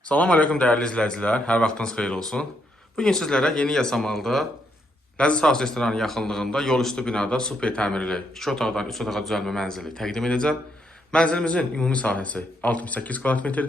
Salam aleyküm dəyərli izləyicilər, hər vaxtınız xeyir olsun. Bu gün sizlərə Yeni Yasamalda Ləziz House restoranın yaxınlığında yol üstü binada super təmirli 2 otaqdan 3 otağa düzəlmə mənzili təqdim edəcəm. Mənzilimizin ümumi sahəsi 68 kvadrat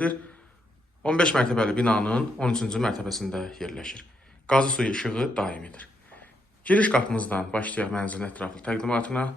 15 mərtəbəli binanın 13-cü mərtəbəsində yerləşir. Qazı suyu işığı daimidir. Giriş qapımızdan başlayaq mənzilin ətraflı təqdimatına.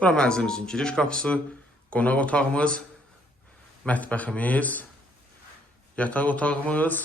Bura mənzilimizin giriş qapısı, qonaq otağımız, mətbəximiz, yataq otağımız,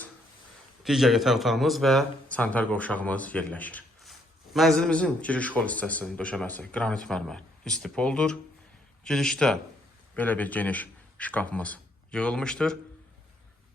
digər yataq otağımız və sanitar qovşağımız yerləşir. Mənzilimizin giriş xol hissəsinin döşəməsi qranit mərmər istipoldur. Girişdə belə bir geniş şkafımız yığılmışdır.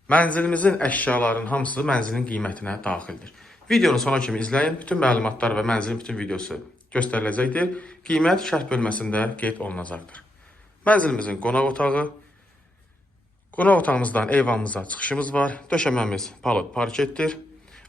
Mənzilimizin əşyaların hamısı mənzilin qiymətinə daxildir. Videonu sona kimi izləyin. Bütün məlumatlar və mənzilin bütün videosu göstəriləcəkdir. Qiymət şərh bölməsində qeyd olunacaqdır. Mənzilimizin qonaq otağı, qonaq otağımızdan eyvanımıza çıxışımız var. Döşəməmiz palıd parketdir.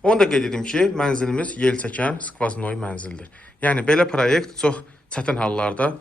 Onu da qeyd edim ki, mənzilimiz yel çəkən skvaznoy mənzildir. Yəni belə proyekt çox çətin hallarda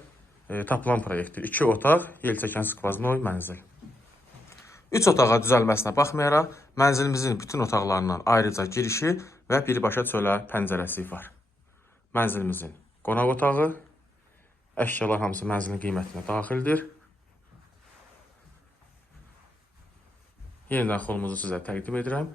e, tapılan proyektdir. 2 otaq, yel çəkən skvaznoy mənzil. 3 otağa düzəlməsinə baxmayaraq, mənzilimizin bütün otaqlarından ayrıca girişi və birbaşa çölə pəncərəsi var. Mənzilimizin qonaq otağı, əşyalar hamısı mənzilin qiymətinə daxildir. Yenidən xolumuzu sizə təqdim edirəm.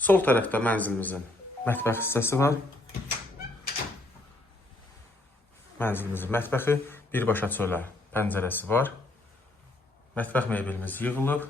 Sol tərəfdə mənzilimizin mətbəx hissəsi var. Mənzilimizin mətbəxi birbaşa çölə pəncərəsi var. Mətbəx mebelimiz yığılıb.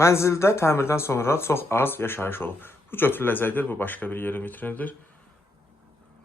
Mənzildə təmirdən sonra çox az yaşayış olub. Bu götürüləcəkdir, bu başqa bir yerin vitrinidir.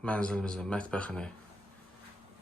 Mənzilimizin mətbəxini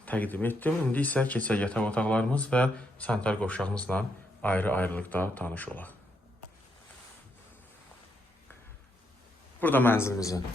təqdim etdim. İndi isə keçək yataq otaqlarımız və sanitar qovşağımızla ayrı-ayrılıqda tanış olaq. Burada mənzilimizin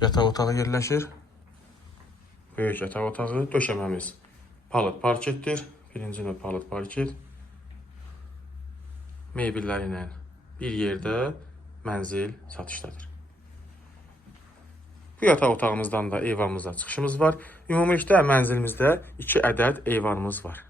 yataq otağı yerləşir. Böyük yataq otağı, döşəməmiz palıd parketdir. Birinci növ palıd parket. Mebelləri ilə bir yerdə mənzil satışdadır. Bu yataq otağımızdan da eyvanımıza çıxışımız var. Ümumilikdə mənzilimizdə 2 ədəd eyvanımız var.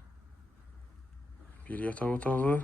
Bir yataq otağı,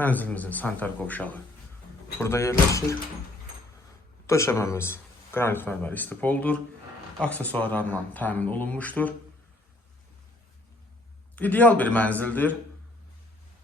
Mənzilimizin sanitar qovşağı burada yerləşir. Döşəməmiz qranit mərmər istipoldur. Aksesuarlarla təmin olunmuşdur. İdeal bir mənzildir.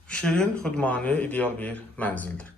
Şirin, xudmani, ideal bir mənzildir.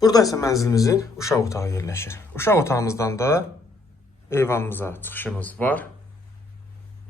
Burada isə mənzilimizin uşaq otağı yerləşir. Uşaq otağımızdan da eyvanımıza çıxışımız var.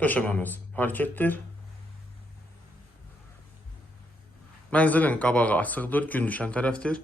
Döşəməmiz parketdir. Mənzilin qabağı açıqdır, gün düşən tərəfdir.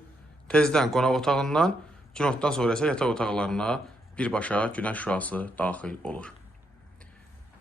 Tezdən qonaq otağından, günortadan sonra isə yataq otaqlarına birbaşa günəş şüası daxil olur.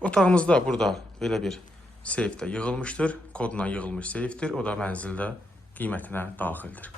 Otağımızda burada belə bir seyf də yığılmışdır. Kodla yığılmış seyfdir. O da mənzildə qiymətinə daxildir.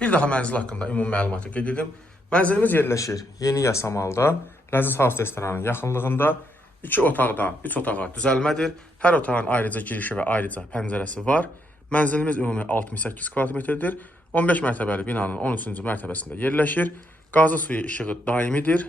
Bir daha mənzil haqqında ümumi məlumatı qeyd edim. Mənzilimiz yerləşir Yeni Yasamalda, Ləziz House restoranının yaxınlığında. 2 otaqdan 3 otağa düzəlmədir. Hər otağın ayrıca girişi və ayrıca pəncərəsi var. Mənzilimiz ümumi 68 kvadratmetrdir. 15 mərtəbəli binanın 13-cü mərtəbəsində yerləşir. Qazı suyu işığı daimidir.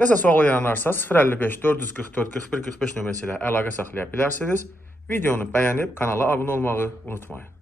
Nəsə sual yaranarsa 055 444 41 45 nömrəsi ilə əlaqə saxlaya bilərsiniz. Videonu bəyənib kanala abunə olmağı unutmayın.